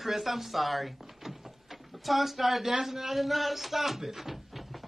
Chris, I'm sorry. My tongue started dancing and I didn't know how to stop it.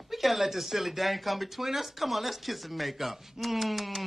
We can't let this silly dame come between us. Come on, let's kiss and make up. Mmm.